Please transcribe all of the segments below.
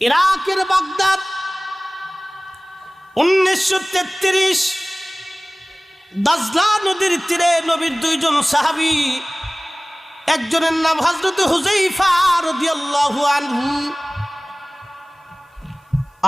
ইরাকের বাগদাদ, উনিশশো তেত্রিশ, দাজলা নদীর তীরে নবীর দুইজন সাহাবি, একজনের নাম হজরত হুজাইফা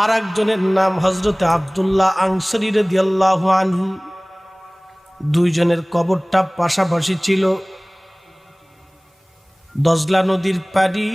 আর একজনের নাম হজরত আবদুল্লাহ আংসারি রাদিয়াল্লাহু আনহু। দুইজনের কবরটা পাশাপাশি ছিল দজলা নদীর পানি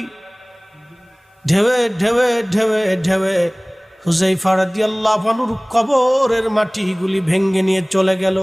ঢেউয়ে ঢেউয়ে ঢেউয়ে ঢেউয়ে ফারাদি আল্লাহ ফানুর কবরের মাটিগুলি ভেঙ্গে নিয়ে চলে গেল।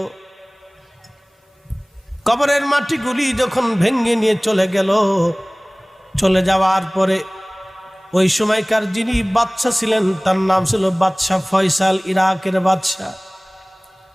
কবরের মাটিগুলি যখন ভেঙ্গে নিয়ে চলে গেল, চলে যাওয়ার পরে ওই সময়কার যিনি বাদশা ছিলেন, তার নাম ছিল বাদশাহ ফয়সাল ইরাকের বাদশাহ।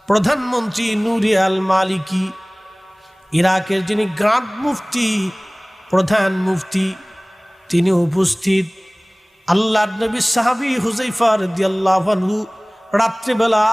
প্রধানমন্ত্রী নুরি আল মালিকি, ইরাকের যিনি গ্রান্ড মুফতি, প্রধান মুফতি তিনি উপস্থিত। আল্লাহ নবী সাহাবি হুজাইফার দিয়াল্লাহু রাত্রিবেলা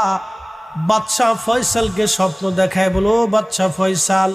বাদশাহ ফয়সালকে স্বপ্ন দেখায় বলো, বাদশাহ ফয়সাল,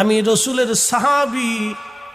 আমি রসুলের সাহাবি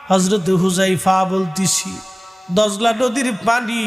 হজরত হুজাইফা বলতেছি, দজলা নদীর পানি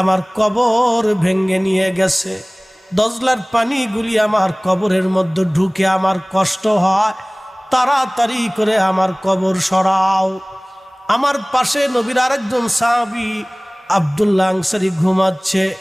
আমার কবর ভেঙ্গে নিয়ে গেছে। দজলার পানিগুলি আমার কবরের মধ্যে ঢুকে আমার কষ্ট হয়, তাড়াতাড়ি করে আমার কবর সরাও। আমার পাশে নবীর আরেকজন সাহাবি আবদুল্লাহ আংসারি ঘুমাচ্ছে।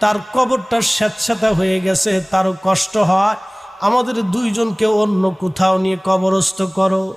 তার কবরটা স্যাঁতস্যাঁতা হয়ে গেছে তারও কষ্ট হয়। আমাদের দুইজনকে অন্য কোথাও নিয়ে কবরস্থ করো।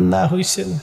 না হইছে না।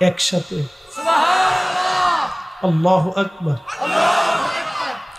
একসাথে। আল্লাহ আকবর।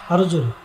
আরও জোরে।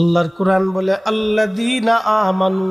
আল্লাহর কোরআন বলে আল্লাদিনা আমানু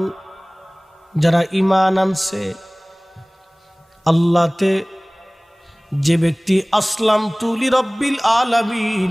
যারা ইমান আনছে, আল্লাহতে যে ব্যক্তি আসলাম তুলি রব্বিল আলামিন,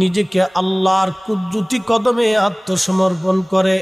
নিজেকে আল্লাহর কুদ্রুতি কদমে আত্মসমর্পণ করে,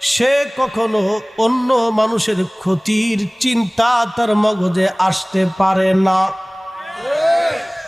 সে কখনো অন্য মানুষের ক্ষতির চিন্তা তার মগজে আসতে পারে না।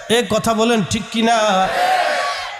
এ কথা বলেন ঠিক কিনা?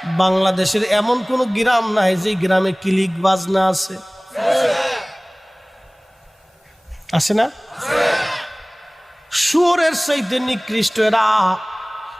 বাংলাদেশের এমন কোনো গ্রাম নাই যে গ্রামে ক্লিক বাজনা আছে। আছে না? শুয়োরের চাইতে নিকৃষ্ট এরা।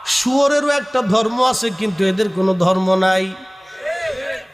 শুয়োরেরও একটা ধর্ম আছে, কিন্তু এদের কোনো ধর্ম নাই।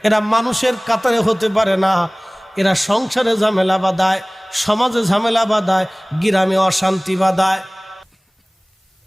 এরা মানুষের কাতারে হতে পারে না। এরা সংসারে ঝামেলা বাঁধায়, সমাজে ঝামেলা বাঁধায়, গ্রামে অশান্তি বাঁধায়।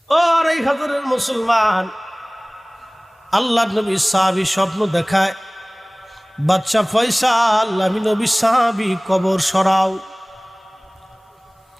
ও আড়াই হাজারের মুসলমান আল্লাহ নবী সাহাবি স্বপ্ন দেখায় বাচ্চা ফয়সাল আমি নবী সাহাবি কবর সরাও।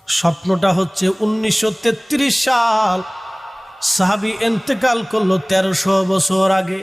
স্বপ্নটা হচ্ছে উনিশশো তেত্রিশ সাল সাহাবি এন্তেকাল করল তেরোশো বছর আগে।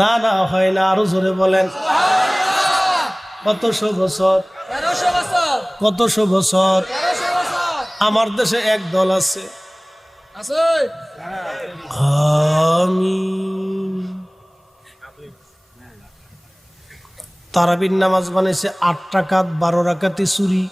না না হয় না আরও জোরে বলেন। কতশো বছর? কতশো বছর। আমার দেশে এক দল আছে। আমি তারাবির নামাজ বানাইছে আট টাকাত বারো রাকাতে চুরি।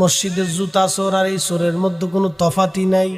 মসজিদের জুতা চোর আর এই চোরের মধ্যে কোনো তফাতি নাই।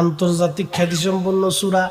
আন্তর্জাতিক খ্যাতিসম্পন্ন সুরা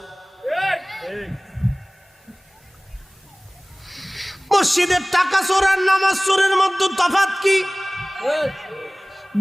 মসজিদের টাকা চোর আর নামাজ চোরের মধ্যে তফাত কি?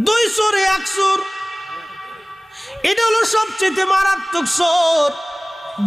দুই চোরে, এক চোর। এটা হলো সবচেয়ে মারাত্মক চোর।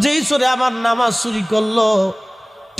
যেই চোরে আমার নামাজ চুরি করল,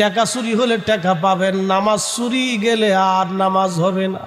টাকা চুরি হলে টাকা পাবেন, নামাজ চুরি গেলে আর নামাজ হবে না।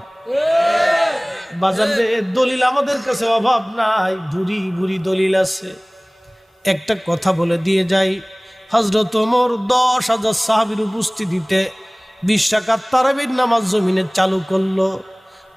বাজারে দলিল আমাদের কাছে অভাব নাই বুড়ি বুড়ি দলিল আছে। একটা কথা বলে দিয়ে যাই হজরত ওমর দশ হাজার সাহাবির উপস্থিতিতে বিশ টাকার তারাবির নামাজ জমিনে চালু করল।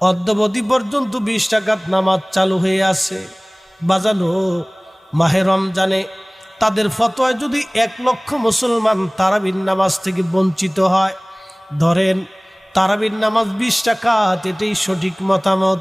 অদ্যবধি পর্যন্ত বিশ টাকার নামাজ চালু হয়ে আছে। বাজানো, মাহে রমজানে তাদের ফতোয়ায় যদি এক লক্ষ মুসলমান তারাবির নামাজ থেকে বঞ্চিত হয়, ধরেন তারাবির নামাজ বিশ টাকা এটাই সঠিক মতামত।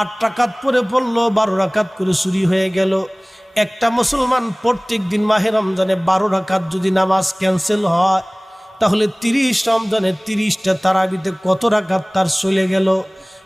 আট রাকাত পরে পড়ল, বারো রাকাত করে চুরি হয়ে গেল। একটা মুসলমান প্রত্যেক দিন মাহে রমজানে বারো রাকাত যদি নামাজ ক্যান্সেল হয় তাহলে তিরিশ রমজানের তিরিশটা তারাবিতে কত রাখাত তার চলে গেল?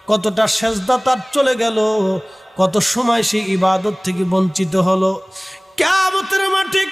কতটা সেজদা তার চলে গেল? কত সময় সে ইবাদত থেকে বঞ্চিত হলো? কেমতের মাঠিক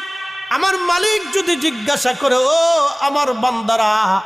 আমার মালিক যদি জিজ্ঞাসা করে, ও আমার বান্দারা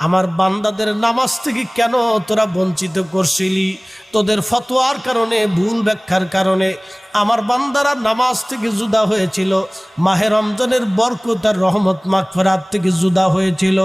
আমার বান্দাদের নামাজ থেকে কেন তোরা বঞ্চিত করছিলি? তোদের ফতোয়ার কারণে, ভুল ব্যাখ্যার কারণে আমার বান্দারা নামাজ থেকে জুদা হয়েছিল, মাহে রমজানের বরকত আর রহমত মাগফেরাত থেকে জুদা হয়েছিল।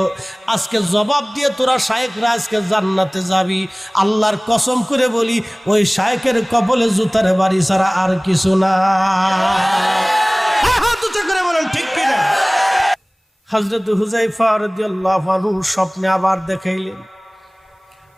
আজকে জবাব দিয়ে তোরা শায়েকরা আজকে জান্নাতে যাবি। আল্লাহর কসম করে বলি, ওই শায়েকের কবলে জুতার বাড়ি ছাড়া আর কিছু না। হজরত হুজাইফা রাদিয়াল্লাহু আনহু স্বপ্নে আবার দেখাইলেন।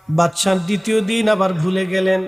বাদশাহ দ্বিতীয় দিন আবার ভুলে গেলেন।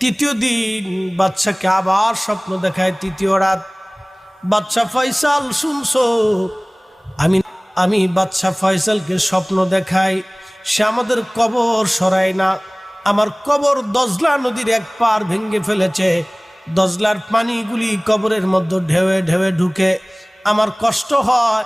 তৃতীয় দিন বাচ্চাকে আবার স্বপ্ন দেখায় তৃতীয় রাত। বাচ্চা ফয়সাল, শুনছো? আমি আমি বাচ্চা ফয়সালকে স্বপ্ন দেখাই। সে আমাদের কবর সরায় না। আমার কবর দজলা নদীর এক পার ভেঙে ফেলেছে। দজলার পানিগুলি কবরের মধ্যে ঢেউয়ে ঢেউয়ে ঢুকে। আমার কষ্ট হয়।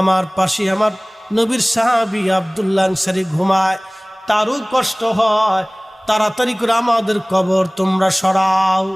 আমার পাশে আমার নবীর সাহাবি আবদুল্লাহ আনসারি ঘুমায়, তারও কষ্ট হয়। তাড়াতাড়ি করে আমাদের কবর তোমরা সরাও।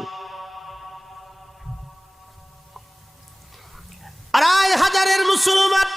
আড়াই হাজারের মুসলমান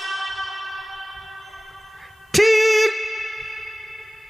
ঠিক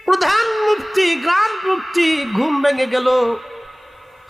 প্রধান মুক্তি গ্রাম মুক্তি ঘুম ভেঙে গেল।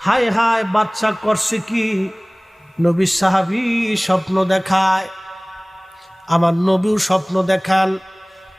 হায় হায় বাচ্চা করছে কি? নবী সাহাবি স্বপ্ন দেখায়। আমার নবীও স্বপ্ন দেখান।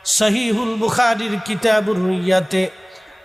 সহিহুল বুখারির কিতাবুর রুইয়াতে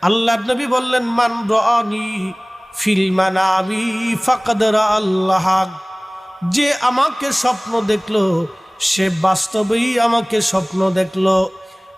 আল্লাহ নবী বললেন, মান রনি ফিল মানামি ফাকদর আল্লাহ যে আমাকে স্বপ্ন দেখল, সে বাস্তবেই আমাকে স্বপ্ন দেখল।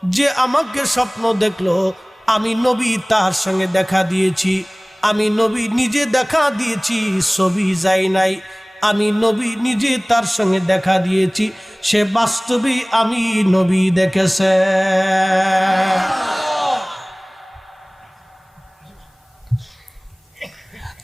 যে আমাকে স্বপ্ন দেখল, আমি নবী তার সঙ্গে দেখা দিয়েছি। আমি নবী নিজে দেখা দিয়েছি, ছবি যাই নাই। আমি নবী নিজে তার সঙ্গে দেখা দিয়েছি। সে বাস্তবিক আমি নবী দেখেছে।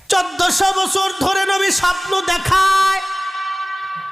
চোদ্দশো বছর ধরে নবী স্বপ্ন দেখায়।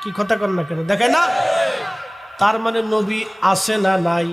কি কথা কর না কেন? দেখে না? তার মানে নবী আছে না নাই?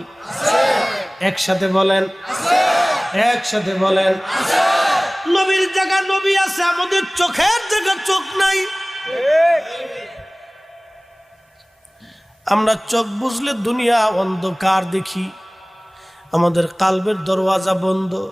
একসাথে বলেন। একসাথে বলেন। নবীর জায়গা নবী আছে আমাদের চোখের জায়গা আমরা চোখ বুঝলে দুনিয়া অন্ধকার দেখি। আমাদের কালবের দরওয়াজা বন্ধ।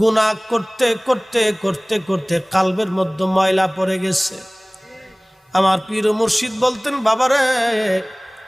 গুনাহ করতে করতে করতে করতে কালবের মধ্যে ময়লা পড়ে গেছে। আমার পীর মুর্শিদ বলতেন, বাবারে,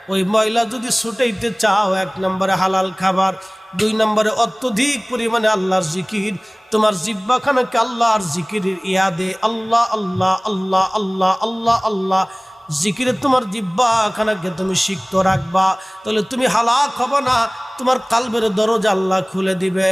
ওই ময়লা যদি ছুটাইতে চাও, এক নম্বরে হালাল খাবার, দুই নম্বরে অত্যধিক পরিমাণে আল্লাহর জিকির। তোমার জিব্বাখানাকে আল্লাহর জিকিরের ইয়াদে আল্লাহ আল্লাহ আল্লাহ আল্লাহ আল্লাহ আল্লাহ জিকিরে তোমার জিব্বাখানাকে তুমি সিক্ত রাখবা। তাহলে তুমি হালাক হবে না, তোমার কালবের দরজা আল্লাহ খুলে দিবে।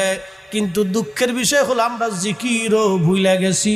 কিন্তু দুঃখের বিষয় হলো আমরা জিকিরও ভুলে গেছি।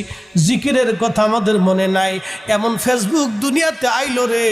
জিকিরের কথা আমাদের মনে নাই। এমন ফেসবুক দুনিয়াতে আইলো রে,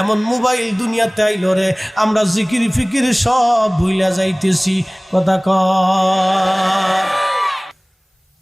এমন মোবাইল দুনিয়াতে আইলো রে, আমরা জিকির ফিকির সব ভুলে যাইতেছি। কথা ক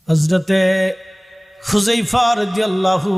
হজরতে হুজাইফার দিয়াল্লাহু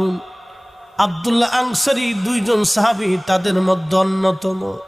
আবদুল্লাহ আংসারি দুইজন সাহাবি তাদের মধ্যে অন্যতম।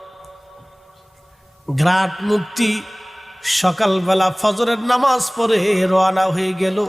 গ্রাট মুক্তি, সকালবেলা ফজরের নামাজ পড়ে রওনা হয়ে গেল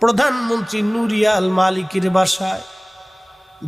প্রধানমন্ত্রী নুরিয়াল মালিকের বাসায়।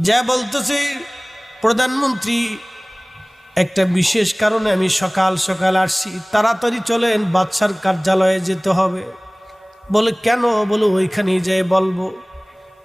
যা বলতেছে, প্রধানমন্ত্রী, একটা বিশেষ কারণে আমি সকাল সকাল আসছি, তাড়াতাড়ি চলেন বাচ্চার কার্যালয়ে যেতে হবে। বলে, কেন? বলে, ওইখানেই যাই বলব।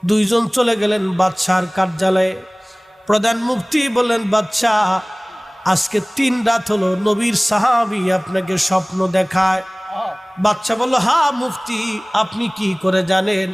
দুইজন চলে গেলেন বাদশার কার্যালয়ে। প্রধান মুক্তি বললেন বাদশাহ আজকে তিন রাত হলো নবীর সাহাবি আপনাকে স্বপ্ন দেখায়। বাচ্চা বলল, হা মুফতি, আপনি কি করে জানেন?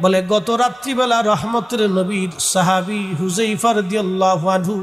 বলে, গত রাত্রিবেলা রহমতের নবীর সাহাবি হুজাইফার দিয়াল্লাহু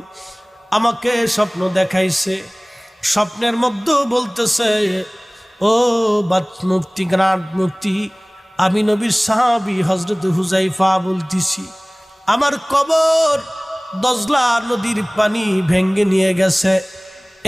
আমাকে স্বপ্ন দেখাইছে। স্বপ্নের মধ্যেও বলতেছে, ও বাদ মুফতি গ্রান্ট মুফতি আমি নবীর সাহাবি হজরত হুজাইফা বলতেছি, আমার কবর দজলা নদীর পানি ভেঙ্গে নিয়ে গেছে,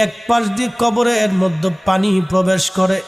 এক পাশ দিয়ে কবরের মধ্যে পানি প্রবেশ করে,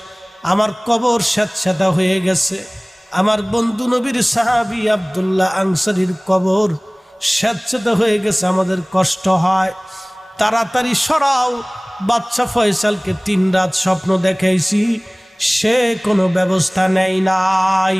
আমার কবর স্যাঁতস্যাঁতা হয়ে গেছে, আমার বন্ধু নবীর সাহাবি আবদুল্লাহ আংসারির কবর স্বেচ্ছাতে হয়ে গেছে, আমাদের কষ্ট হয়, তাড়াতাড়ি সরাও বাচ্চা ফয়সালকে তিন রাত স্বপ্ন দেখাইছি সে কোনো ব্যবস্থা নেই নাই।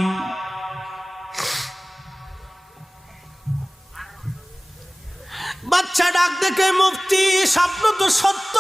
বাচ্চা ডাক দেখে মুক্তি স্বপ্ন তো সত্য,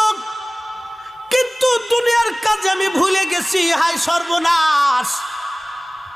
কিন্তু দুনিয়ার কাজে আমি ভুলে গেছি হাই সর্বনাশ।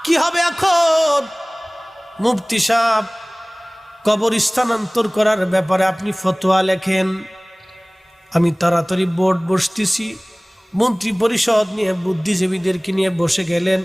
কি হবে এখন? মুফতি সাহেব, কবর স্থানান্তর করার ব্যাপারে আপনি ফতোয়া লেখেন। আমি তাড়াতাড়ি বোর্ড বসতেছি। মন্ত্রী পরিষদ নিয়ে বুদ্ধিজীবীদেরকে নিয়ে বসে গেলেন।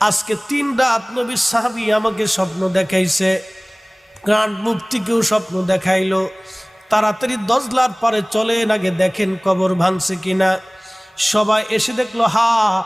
আজকে তিন রাত নবীর সাহাবি আমাকে স্বপ্ন দেখাইছে। গ্রান্ড মুক্তিকেও স্বপ্ন দেখাইলো। তাড়াতাড়ি দশলার পরে চলেন, আগে দেখেন কবর ভাঙছে কিনা। সবাই এসে দেখল, হা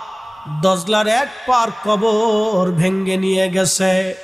দশলার এক পার কবর ভেঙ্গে নিয়ে গেছে।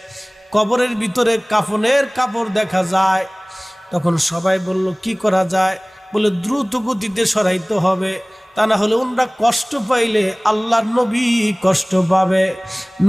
কবরের ভিতরে কাফনের কাপড় দেখা যায়। তখন সবাই বলল, কি করা যায়? বলে, দ্রুত গতিতে সরাইতে হবে। তা না হলে ওনরা কষ্ট পাইলে আল্লাহর নবী কষ্ট পাবে,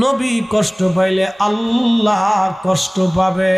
নবী কষ্ট পাইলে আল্লাহ কষ্ট পাবে।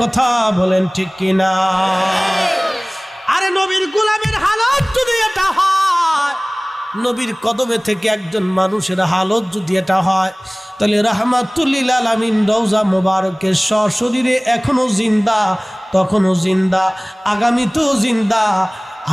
কথা বলেন ঠিক কিনা? আরে নবীর গোলামের হালত যদি এটা হয়, নবীর কদমে থেকে একজন মানুষের হালত যদি এটা হয়, তাহলে রাহমাতুল্লিল আলামিন রৌজা মোবারকের সশরীরে এখনও জিন্দা তখনও জিন্দা, আগামীতেও জিন্দা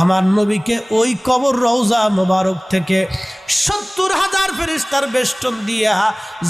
আমার নবীকে ওই কবর রওজা মোবারক থেকে সত্তর হাজার ফেরিস্তার বেষ্টন দিয়া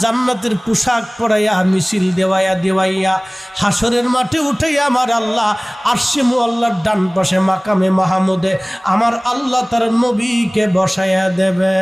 জান্নাতের পোশাক পরাইয়া, মিছিল দেওয়াইয়া দেওয়াইয়া, হাসরের মাঠে উঠাইয়া আমার আল্লাহ আরশিমু আল্লাহর ডান পাশে মাকামে মাহমুদে আমার আল্লাহ তার নবীকে বসাইয়া দেবে।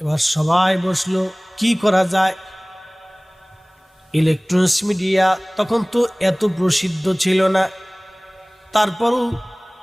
এবার সবাই বসল, কি করা যায়? ইলেকট্রনিক্স মিডিয়া তখন তো এত প্রসিদ্ধ ছিল না। তারপরও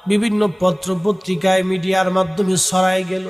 বিভিন্ন পত্র পত্রিকায় মিডিয়ার মাধ্যমে ছড়াই গেল।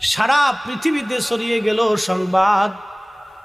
সারা পৃথিবীতে ছড়িয়ে গেল সংবাদ।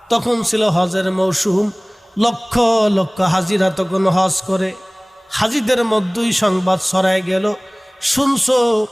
তখন ছিল হজের মৌসুম। লক্ষ লক্ষ হাজিরা তখন হজ করে। হাজিদের মধ্যেই সংবাদ ছড়াই গেল। শুনছো,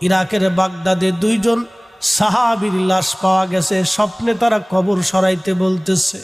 ইরাকের বাগদাদে দুইজন সাহাবির লাশ পাওয়া গেছে। স্বপ্নে তারা কবর সরাইতে বলতেছে,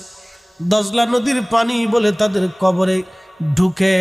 দজলা নদীর পানি বলে তাদের কবরে ঢুকে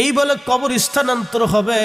এই বলে কবর স্থানান্তর হবে।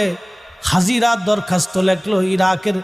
হাজিরা দরখাস্ত লেখলো ইরাকের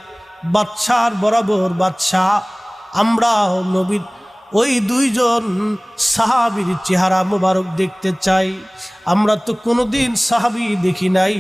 বাচ্চার বরাবর বাচ্চা আমরা নবীর ওই দুইজন সাহাবির চেহারা মোবারক দেখতে চাই। আমরা তো কোনোদিন সাহাবি দেখি নাই।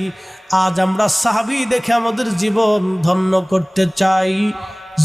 আজ আমরা সাহাবি দেখে আমাদের জীবন ধন্য করতে চাই।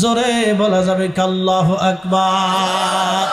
জোরে বলা যাবে কাল্লাহ আকবার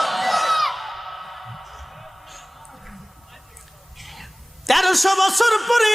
তেরোশো বছর পরে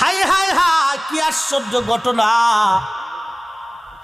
হাই হাই হা কি আশ্চর্য ঘটনা।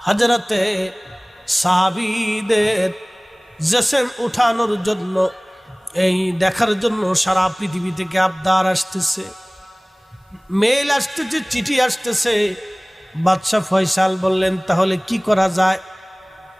হাজরাতে সাহাবিদের জেসেম উঠানোর জন্য, এই দেখার জন্য সারা পৃথিবী থেকে আবদার আসতেছে। মেল আসতেছে, চিঠি আসতেছে। বাদশাহ ফয়সাল বললেন, তাহলে কি করা যায়?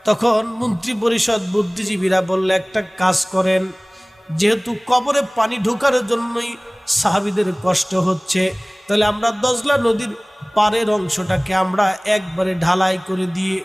তখন মন্ত্রী পরিষদ বুদ্ধিজীবীরা বললে, একটা কাজ করেন, যেহেতু কবরে পানি ঢোকার জন্যই সাহাবিদের কষ্ট হচ্ছে। তাহলে আমরা দজলা নদীর পারের অংশটাকে আমরা একবারে ঢালাই করে দিয়ে,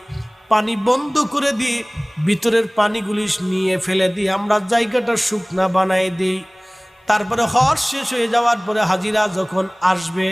পানি বন্ধ করে দিয়ে, ভিতরের পানিগুলি নিয়ে ফেলে দিয়ে আমরা জায়গাটা শুকনা বানাই দিই। তারপরে হর শেষ হয়ে যাওয়ার পরে হাজিরা যখন আসবে,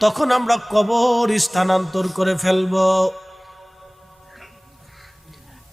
তখন আমরা কবর স্থানান্তর করে ফেলব।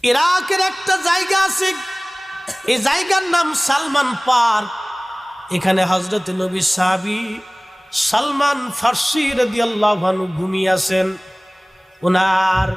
ইরাকের একটা জায়গা আছে, এই জায়গার নাম সালমান পার্ক। এখানে হজরত নবী সাহাবি সালমান ফার্সি রদি আল্লাহ ঘুমিয়ে আছেন। ওনার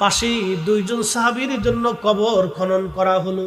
পাশে দুইজন সাহাবির জন্য কবর খনন করা হলো।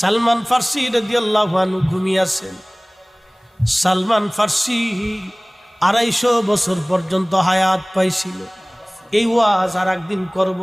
সালমান ফার্সি রদি আল্লাহ ঘুমিয়ে আছেন। সালমান ফার্সি আড়াইশো বছর পর্যন্ত হায়াত পাইছিল। এই ওয়াজ আর একদিন করব।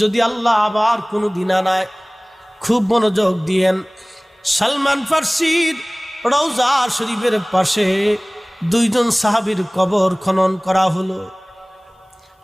যদি আল্লাহ আবার কোনো দিন আনায় খুব মনোযোগ দিয়েন। সালমান ফার্সির রৌজা শরীফের পাশে দুইজন সাহাবির কবর খনন করা হলো।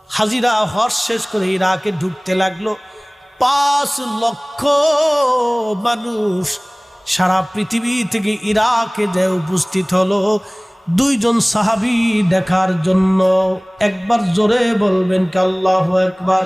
হাজিরা হর্ষ শেষ করে ইরাকে ঢুকতে লাগল। পাঁচ লক্ষ মানুষ সারা পৃথিবী থেকে ইরাকে যে উপস্থিত হলো। দুইজন সাহাবি দেখার জন্য একবার জোরে বলবেন কি আল্লাহ একবার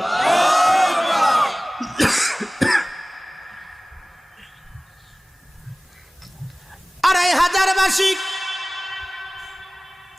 আড়াই হাজার বাসিক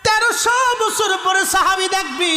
তেরোশো বছর পরে সাহাবি দেখবি।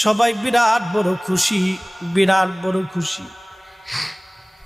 সবাই বিরাট বড় খুশি, বিরাট বড় খুশি।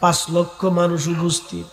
পাঁচ লক্ষ মানুষ উপস্থিত।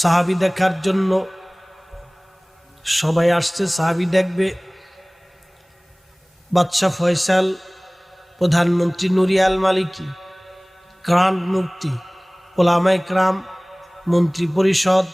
সাহাবি দেখার জন্য সবাই আসছে, সাহাবি দেখবে। বাদশাহ ফয়সাল, প্রধানমন্ত্রী নুরিয়াল মালিকি ক্রান্ট মুক্তি ওলামায় ক্রাম মন্ত্রী পরিষদ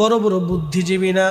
বড় বড় বুদ্ধিজীবীরা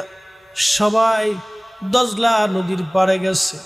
সবাই দজলা নদীর পাড়ে গেছে।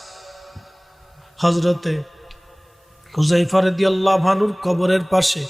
হজরতে হুজাইফারদিয়াল্লাহ ভানুর কবরের পাশে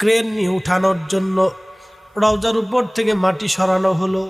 ক্রেন নিয়ে উঠানোর জন্য রওজার উপর থেকে মাটি সরানো হলো।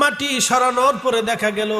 মাটি সরানোর পরে দেখা গেল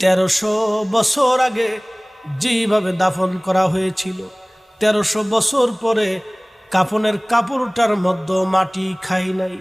তেরোশো বছর আগে যেভাবে দাফন করা হয়েছিল, তেরোশো বছর পরে কাফনের কাপড়টার মধ্যে মাটি খাই নাই।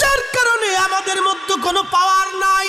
যার কারণে আমাদের মধ্যে কোনো পাওয়ার নাই।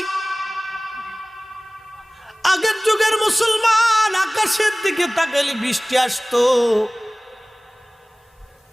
আগের যুগের মুসলমান আকাশের দিকে তাকালে বৃষ্টি আসতো।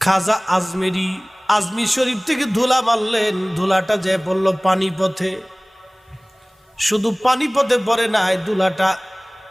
খাজা আজমেরি আজমির শরীফ থেকে ধুলা মারলেন। ধুলাটা যে পড়ল পানিপথে। শুধু পানিপথে পড়ে নাই, ধুলাটা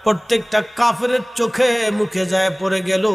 প্রত্যেকটা কাফের চোখে মুখে যায়, পড়ে গেল।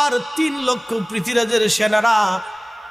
আর তিন লক্ষ পৃথিরাজের সেনারা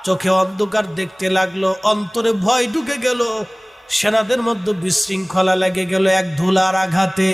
চোখে অন্ধকার দেখতে লাগল, অন্তরে ভয় ঢুকে গেল। সেনাদের মধ্যে বিশৃঙ্খলা লেগে গেল এক ধুলার আঘাতে।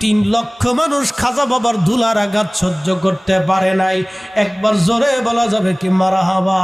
তিন লক্ষ মানুষ খাজা বাবার ধুলার আঘাত সহ্য করতে পারে নাই। একবার জোরে বলা যাবে কি মারা হাবা।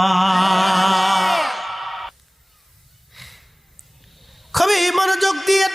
খুবই মনোযোগ দিয়ে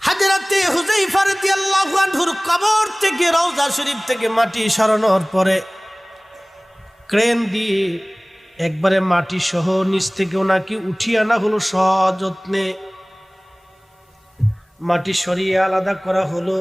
হাজরাতে হুজাইফা রাদিয়াল্লাহু আনহুর কবর থেকে রওজা শরীফ থেকে মাটি সরানোর পরে ক্রেন দিয়ে একবারে মাটি সহ নিচ থেকে ওনাকে উঠিয়ে আনা হলো সযত্নে। মাটি সরিয়ে আলাদা করা হলো।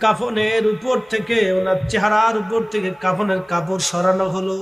কাফনের উপর থেকে ওনার চেহারার উপর থেকে কাফনের কাপড় সরানো হলো।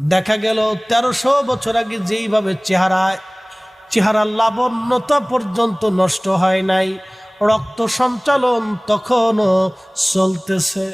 দেখা গেল তেরোশো বছর আগে যেইভাবে চেহারায় চেহারার লাবণ্যতা পর্যন্ত নষ্ট হয় নাই। রক্ত সঞ্চালন তখনও চলতেছে।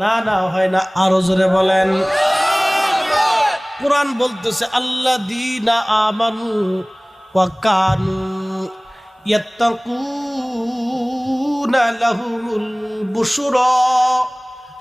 না না, হয় না, আরও জোরে বলেন। কোরআন বলতেছে আল্লাহ দিনা আমানু ওয়াকানু ইয়াত্তাকুনা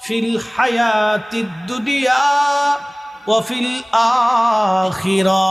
ফিল হায়াতিদ দুনিয়া ওয়া ফিল আখিরা।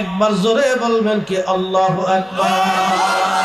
একবার জোরে বলবেন কি আল্লাহু আকবার।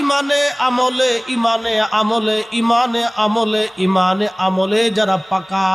ইমানে আমলে ইমানে আমলে ইমানে আমলে ইমানে আমলে যারা পাকা।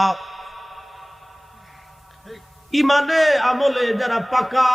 ইমানে আমলে যারা পাকা,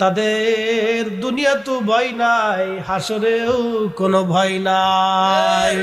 তাদের দুনিয়া তো ভয় নাই, হাসরেও কোনো ভয় নাই।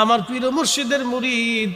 আমার পীর মুর্শিদের মুরিদ,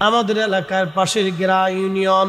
আমাদের এলাকার পাশের গ্রা ইউনিয়ন।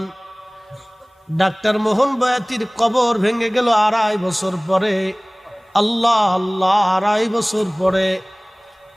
ডাক্তার মোহন বয়াতির কবর ভেঙে গেল আড়াই বছর পরে। আল্লাহ আল্লাহ, আড়াই বছর পরে।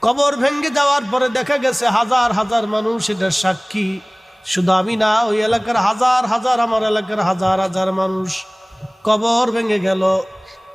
কবর ভেঙে যাওয়ার পরে দেখা গেছে হাজার হাজার মানুষ এটার সাক্ষী। শুধু আমি না, ওই এলাকার হাজার হাজার, আমার এলাকার হাজার হাজার মানুষ কবর ভেঙে গেল।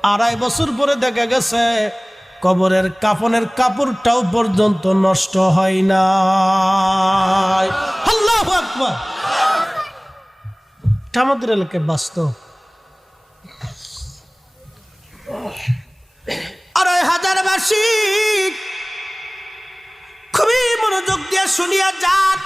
আড়াই বছর পরে দেখা গেছে কবরের কাফনের কাপড়টাও পর্যন্ত নষ্ট হয় না আমাদের এলাকায় বাস্তব। আড়াই হাজার বার্ষিক খুবই মনোযোগ দিয়ে শুনিয়া যান।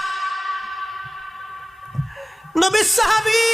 নবী সাহাবি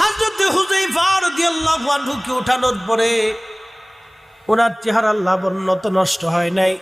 হাজরতে হুজাইফা রাদিয়াল্লাহু আনহুকে ওঠানোর পরে ওনার চেহারার লাবণ্যত নষ্ট হয় নাই,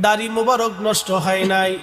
দাড়ি মোবারক নষ্ট হয় নাই,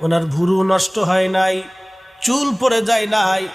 ওনার ভুরু নষ্ট হয় নাই, চুল পড়ে যায় নাই,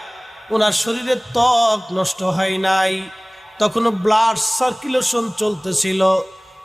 ওনার শরীরের ত্বক নষ্ট হয় নাই। তখনও ব্লাড সার্কুলেশন চলতেছিল,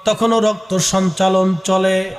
তখনও রক্ত সঞ্চালন চলে।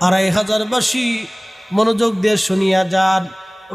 আড়াই হাজার হাজারবাসী মনোযোগ দিয়ে শুনিয়া যান,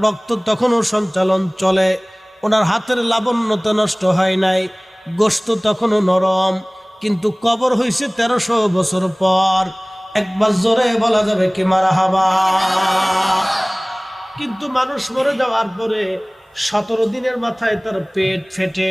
রক্ত তখনও সঞ্চালন চলে। ওনার হাতের লাবণ্যতা নষ্ট হয় নাই, গোস্ত তখনও নরম কিন্তু কবর হয়েছে তেরোশো বছর পর। একবার জোরে বলা যাবে কি মারা হাবা। কিন্তু মানুষ মরে যাওয়ার পরে সতেরো দিনের মাথায় তার পেট ফেটে,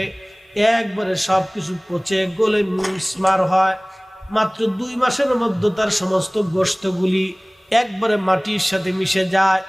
একবারে সব কিছু পচে, গলে মিসমার হয়। মাত্র দুই মাসের মধ্যে তার সমস্ত গোষ্ঠগুলি একবারে মাটির সাথে মিশে যায়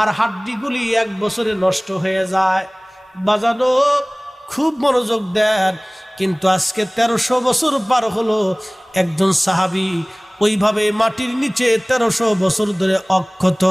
আর হাড্ডিগুলি এক বছরে নষ্ট হয়ে যায়। বাজানো খুব মনোযোগ দেন কিন্তু আজকে তেরোশো বছর পার হলো। একজন সাহাবি ওইভাবে মাটির নিচে তেরোশো বছর ধরে অক্ষত।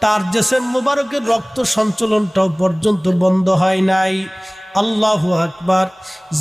তার জেসেম মুবারকের রক্ত সঞ্চালনটাও পর্যন্ত বন্ধ হয় নাই। আল্লাহ আকবার।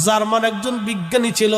জার্মান একজন বিজ্ঞানী ছিল,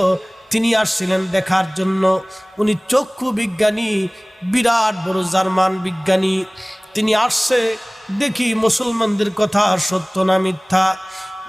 তিনি আসছিলেন দেখার জন্য। উনি চক্ষু বিজ্ঞানী, বিরাট বড় জার্মান বিজ্ঞানী। তিনি আসছে, দেখি মুসলমানদের কথা সত্য না মিথ্যা।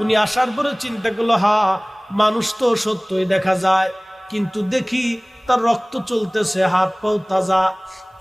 উনি আসার পরে চিন্তা করল, হা মানুষ তো সত্যই দেখা যায়, কিন্তু দেখি তার রক্ত চলতেছে, হাত পাও তাজা,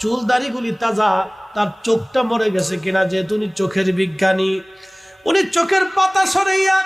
চুল দাড়িগুলি তাজা, তার চোখটা মরে গেছে কিনা যেহেতু উনি চোখের বিজ্ঞানী। উনি চোখের পাতা সরাইয়া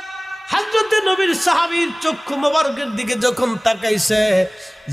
হাজরতে নবীর সাহাবীর চক্ষু মোবারকের দিকে যখন তাকাইছে,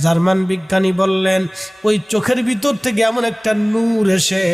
জার্মান বিজ্ঞানী বললেন, ওই চোখের ভিতর থেকে এমন একটা নূর এসে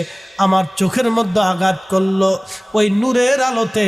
আমার চোখের মধ্যে আঘাত করল। ওই নূরের আলোতে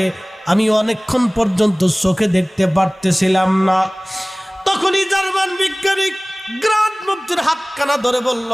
আমি অনেকক্ষণ পর্যন্ত চোখে দেখতে পারতেছিলাম না। তখনই জার্মান বিজ্ঞানী গ্রান্ড মুফতির হাতখানা ধরে বলল,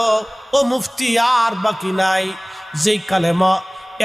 ও মুফতি, আর বাকি নাই। যেই কালেমা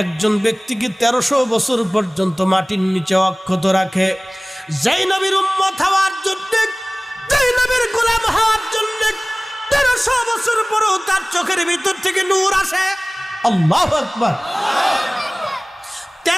একজন ব্যক্তিকে তেরোশো বছর পর্যন্ত মাটির নিচে অক্ষত রাখে। যেই নবীর উম্মত হওয়ার জন্য, যেই নবীর গোলাম হওয়ার জন্য তেরোশো বছর পরেও তার চোখের ভিতর থেকে নূর আসে। আল্লাহ আকবার।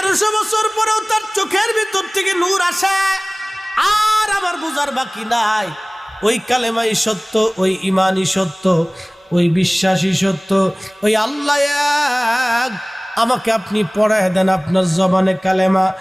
তেরোশো বছর পরেও তার চোখের ভিতর থেকে নূর আসে, আর আমার বোঝার বাকি নাই। ওই কালেমাই সত্য, ওই ইমানই সত্য, ওই বিশ্বাসী সত্য, ওই আল্লাহ আমাকে আপনি পড়ায় দেন আপনার জবানে কালেমা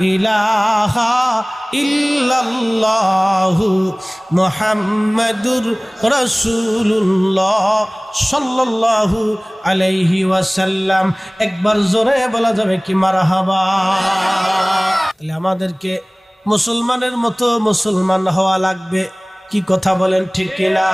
ইলাহা ইল্লাল্লাহু মুহাম্মাদুর রাসূলুল্লাহ সাল্লাল্লাহু আলাইহি ওয়াসাল্লাম। একবার জোরে বলা যাবে কি মারহাবা? তাহলে আমাদেরকে মুসলমানের মতো মুসলমান হওয়া লাগবে। কি কথা বলেন ঠিক কিনা?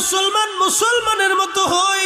মুসলমান মুসলমানের মতো হই,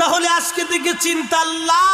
তাহলে আজকে থেকে চিন্তা আল্লাহ,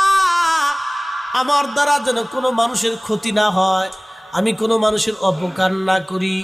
আমার দ্বারা যেন কোনো মানুষের ক্ষতি না হয়, আমি কোনো মানুষের অপকার না করি,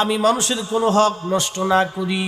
আমি মানুষের কোনো হক নষ্ট না করি,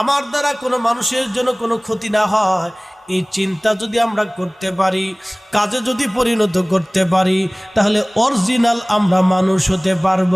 আমার দ্বারা কোনো মানুষের জন্য কোনো ক্ষতি না হয়, এই চিন্তা যদি আমরা করতে পারি, কাজে যদি পরিণত করতে পারি, তাহলে অরিজিনাল আমরা মানুষ হতে পারব।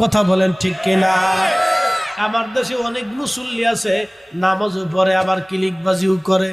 কথা বলেন ঠিক কিনা? আমার দেশে অনেক মুসল্লি আছে নামাজও পড়ে আবার কিলিকবাজিও করে।